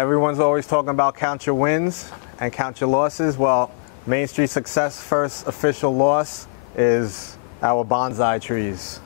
Everyone's always talking about count your wins and count your losses. Well, Main Street Success' first official loss is our bonsai trees.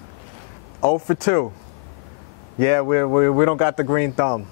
0 for 2. Yeah, we we we don't got the green thumb.